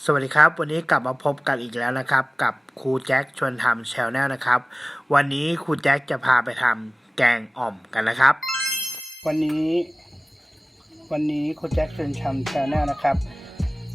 สวัสดีครับ วันนี้กลับมาพบกันอีกแล้วนะครับ กับครูแจ็คชวนทำแชนแนลนะครับ วันนี้ครูแจ็คจะพาไปทำแกงอ่อมกันนะครับ วันนี้ วันนี้ครูแจ็คชวนทำแชนแนลนะครับ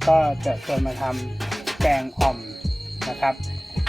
ก็จะชวนมาทำแกงอ่อมนะครับ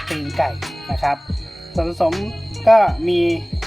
ตีนไก่นะครับส่วนผสมก็มี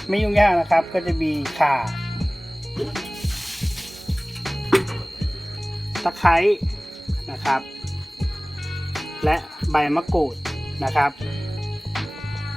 ไม่ยุ่งยากนะครับ ก็จะมีข่าตะไคร้นะครับ และใบมะกรูดนะครับ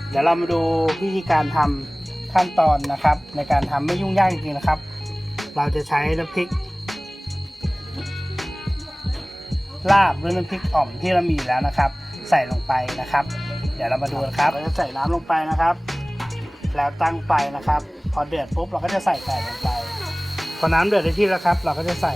เดี๋ยวเรามาดูวิธีการทำขั้นตอนนะครับ ในการทำไม่ยุ่งยากจริงๆนะครับ เราจะใช้น้ำพริก ลาบหรือน้ำพริกอ่อมที่เรามีอยู่แล้วนะครับ ใส่ลงไปนะครับ เดี๋ยวเรามาดูนะครับเราจะใส่น้ำลงไปนะครับ แล้วตั้งไฟนะครับ พอเดือดปุ๊บเราก็จะใส่ไก่ลงไปพอน้ำเดือดได้ที่แล้วครับ เราก็จะใส่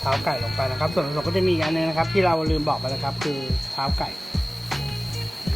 เท้าไก่ลงไปนะครับ ส่วนผสมก็จะมีอีกอันนึงนะครับ ที่เราลืมบอกไปนะครับ คือเท้าไก่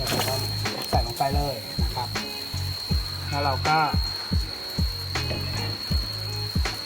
นะครับใส่ลงไปเลยนะครับ แล้วเราก็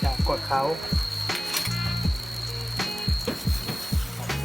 จะกดเขา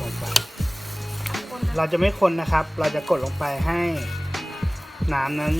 ลงไปเราจะไม่คนนะครับ เราจะกดลงไปให้น้ำนั้น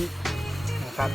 นะครับ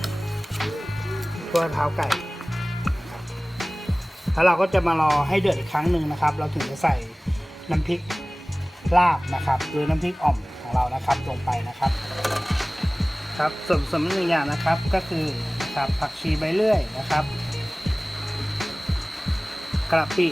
ทั่วเท้าไก่ แล้วเราก็จะมารอให้เดือดอีกครั้งหนึ่งนะครับ เราถึงจะใส่น้ำพริกลาบนะครับหรือน้ำพริกอ่อมของเรานะครับลงไปนะครับ ครับส่วนผสมหนึ่งอย่างนะครับก็คือครับผักชีใบเลื่อยนะครับกระปิ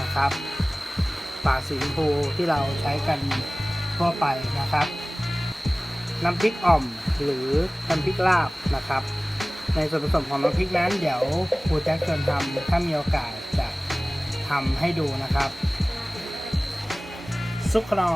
นะครับป่าสีชมพูที่เราใช้กันทั่วไปนะครับ น้ำพริกอ่อมหรือน้ำพริกลาบนะครับ ในส่วนผสมของน้ำพริกนั้นเดี๋ยวครูแจ็คชวนทำถ้ามีโอกาสจะทำให้ดูนะครับ ซุปขนอ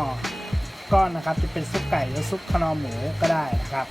ก้อนนะครับ จะเป็นซุปไก่หรือซุปขนอหมูก็ได้นะครับ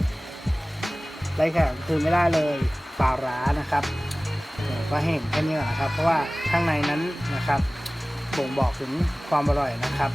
ไรแข็งคือไม่ได้เลยปลาร้านะครับก็เห็นแค่นี้แหละนะครับ เพราะว่าข้างในนั้นนะครับบ่งบอกถึงความอร่อยนะครับ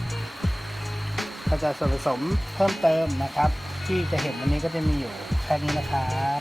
ก็จะส่วนผสมเพิ่มเติมนะครับ ที่จะเห็นวันนี้ก็จะมีอยู่แค่นี้นะครับ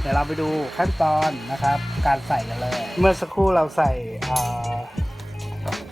เดี๋ยวเราไปดูขั้นตอนนะครับ การใส่กันเลย เมื่อสักครู่เราใส่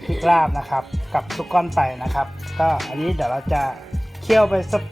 พริกลาบนะครับ กับทุกก้อนไปนะครับ ก็อันนี้เดี๋ยวเราจะเคี่ยวไปสัก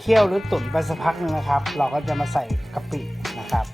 เคี่ยวหรือตุ๋นไปสักพักหนึงนะครับ เราก็จะมาใส่กะปินะครับ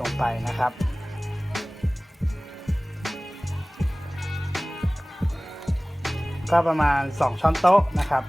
ลงไปนะครับก็ประมาณ 2 ช้อนโต๊ะนะครับ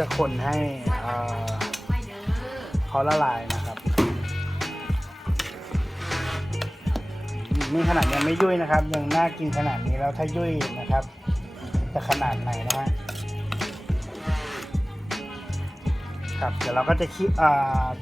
จะคนให้เขาละลายนะครับ นี่ขนาดยังไม่ยุ่ยนะครับ ยังน่ากินขนาดนี้แล้วถ้ายุ่ยนะครับ จะขนาดไหนนะฮะครับเดี๋ยวเราก็จะคิด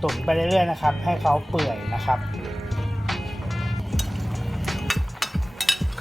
ตุ๋นไปเรื่อยๆนะครับ ให้เขาเปื่อยนะครับ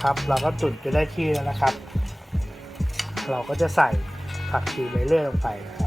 ครับเราก็ตุ๋นจนได้ที่แล้วนะครับ เราก็จะใส่ผักชีใบเลื่อยลงไปนะครับ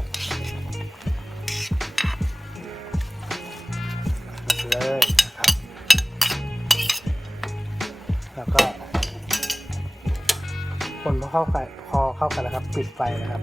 เข้ากันพอเข้ากันแล้วครับ ปิดไฟนะครับ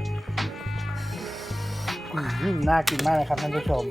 อื้อหือน่ากินมากเลยครับท่านผู้ชม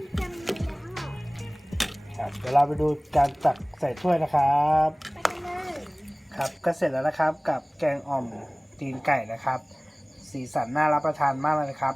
ครับเดี๋ยวเราไปดูการตักใส่ถ้วยนะครับ ครับก็เสร็จแล้วนะครับกับแกงอ่อมตีนไก่นะครับ สีสันน่ารับประทานมากเลยนะครับ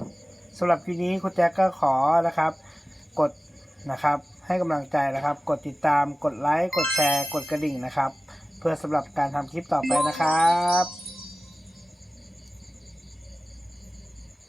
สำหรับคลิปนี้คุณแจ็คก็ขอนะครับ กดนะครับ ให้กำลังใจนะครับ กดติดตามกดไลค์กดแชร์ กดกระดิ่งนะครับ เพื่อสำหรับการทำคลิปต่อไปนะครับ